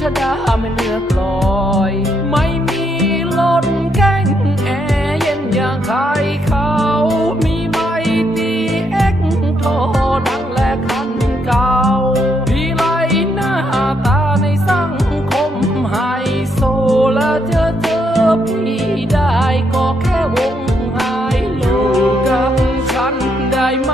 ชดาไม่เลือกลอย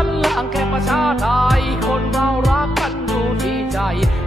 ้นล่างแค่ประชาไทยคนเรารักกันอยู่ที่ใจ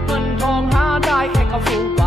เงินทองหาได้แค่กับสู้ไป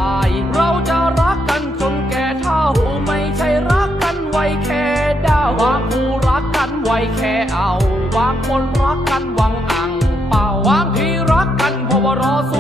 เราจะรักกันจนแก่เท่าไม่ใช่รักกันไว้แค่ดาวบางคู่รักกันไว้แค่เอาบางคนรักกันหวังอังเป่าบางทีรักกันเพราะว่ารอส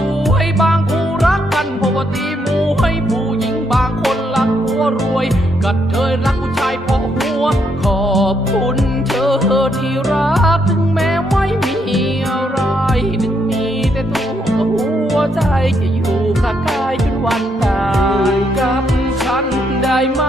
ใจจะอยู่ข้างกายจนวันตายกับฉันได้ไหม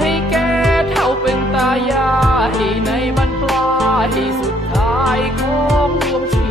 ให้แกเท่าเป็นตายายในบรรปลายสุดท้ายของดวงชี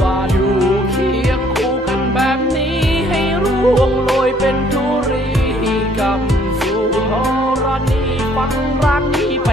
วาอยู่เคียงคู่กันแบบนี้ให้ร่วงโรยเป็นธุรีกับสู่ธรณีฟังร้านนี้ไป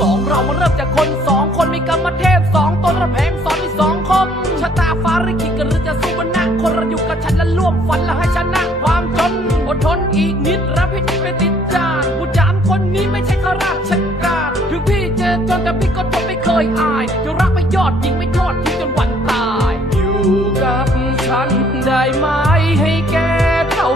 สองเรามาเริ่มจากคนสองคนมีกรรมเทพสองตนระแพงสอนที่สองคมชะตาฟ้าริขิตกันหรือจะสู้บนหน้าคนระอยู่กับฉันและร่วมฝันและให้ชนะความจนอดทนอีกนิดรับพิจิตไปติดจานผู้จามคนนี้ไม่ใช่ข้าราชการถึงพี่เจอจนแต่พี่ก็ทนไม่เคยอายจะรักไม่ยอดยิงไม่ทอดทิ้งจนวันตาย อยู่กับฉันได้ไหม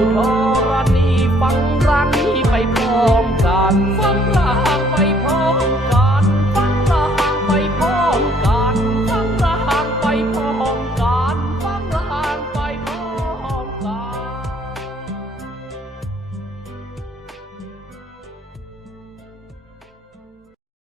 Oh.